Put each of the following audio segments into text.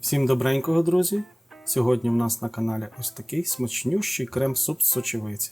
Всім добренького, друзі! Сьогодні в нас на каналі ось такий смачнющий крем-суп з сочевиці.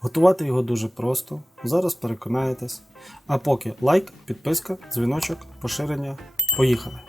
Готувати його дуже просто, зараз переконаєтесь. А поки лайк, підписка, дзвіночок, поширення. Поїхали!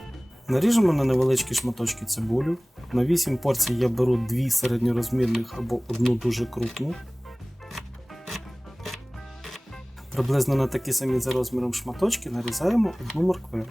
Наріжемо на невеличкі шматочки цибулю. На 8 порцій я беру 2 середньорозмірних або одну дуже крупну. Приблизно на такі самі за розміром шматочки нарізаємо одну морквину.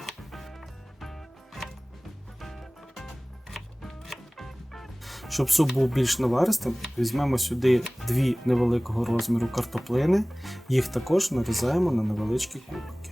Щоб суп був більш наваристим, візьмемо сюди дві невеликого розміру картоплини, їх також нарізаємо на невеличкі кубики.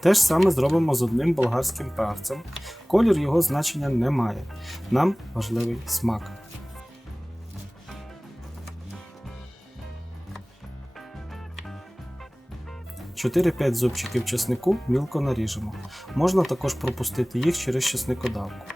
Те ж саме зробимо з одним болгарським перцем. Колір його значення не має. Нам важливий смак. Чотири-п'ять зубчиків чеснику мілко наріжемо. Можна також пропустити їх через чесникодавку.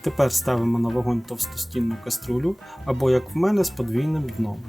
Тепер ставимо на вогонь товстостінну каструлю або, як в мене, з подвійним дном.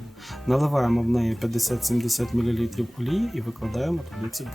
Наливаємо в неї 50-70 мл олії і викладаємо туди цибулю.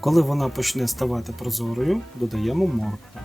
Коли вона почне ставати прозорою, додаємо моркву.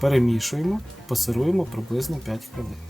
Перемішуємо, пасируємо приблизно 5 хвилин.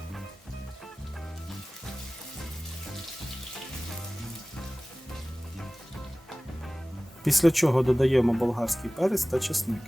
Після чого додаємо болгарський перець та чесник.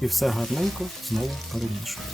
І все гарненько знову перемішуємо.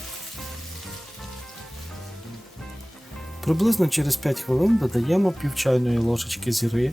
Приблизно через 5 хвилин додаємо пів чайної ложечки зіри,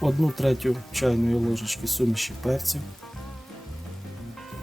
1 третю чайної ложечки суміші перців,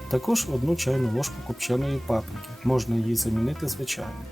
також 1 чайну ложку копченої паприки, можна її замінити звичайною,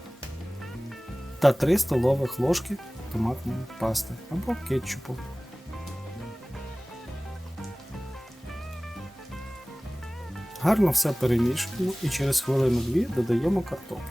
та 3 столових ложки томатної пасти або кетчупу. Гарно все перемішуємо і через хвилину-дві додаємо картоплю.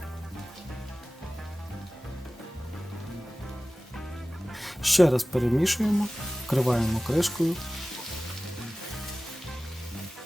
Ще раз перемішуємо, вкриваємо кришкою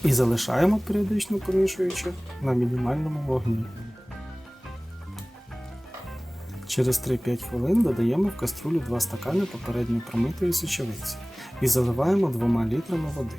і залишаємо періодично помішуючи на мінімальному вогні. Через 3-5 хвилин додаємо в каструлю 2 стакани попередньо промитої сочевиці і заливаємо 2 літрами води.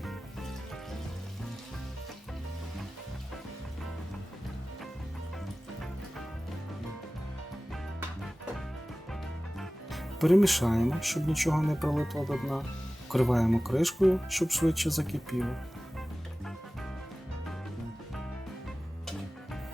Перемішаємо, щоб нічого не прилипло до дна. Вкриваємо кришкою, щоб швидше закипіло.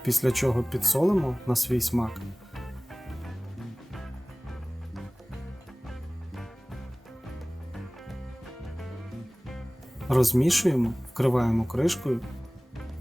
Після чого підсолимо на свій смак. Розмішуємо, вкриваємо кришкою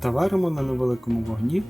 та варимо на невеликому вогні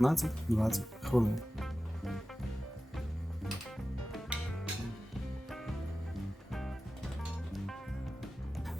15-20 хвилин.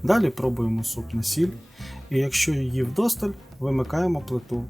Далі пробуємо суп на сіль, і якщо її вдосталь, вимикаємо плиту.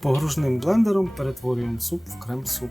Погружним блендером перетворюємо суп в крем-суп.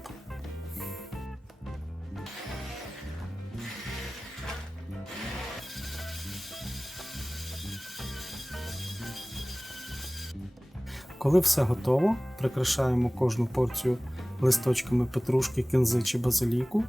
Коли все готово, прикрашаємо кожну порцію листочками петрушки, кінзи чи базиліку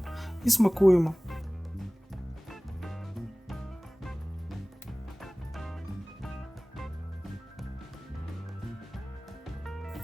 і смакуємо.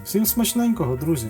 Всім смачненького, друзі!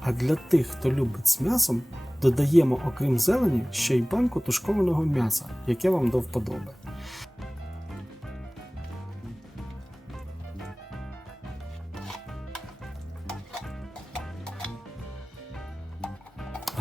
А для тих, хто любить з м'ясом, додаємо, окрім зелені, ще й банку тушкованого м'яса, яке вам до вподоби.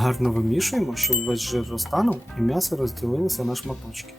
Гарно вимішуємо, щоб весь жир розтанув і м'ясо розділилося на шматочки.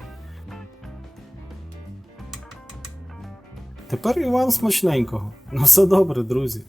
Тепер і вам смачненького. Ну все добре, друзі.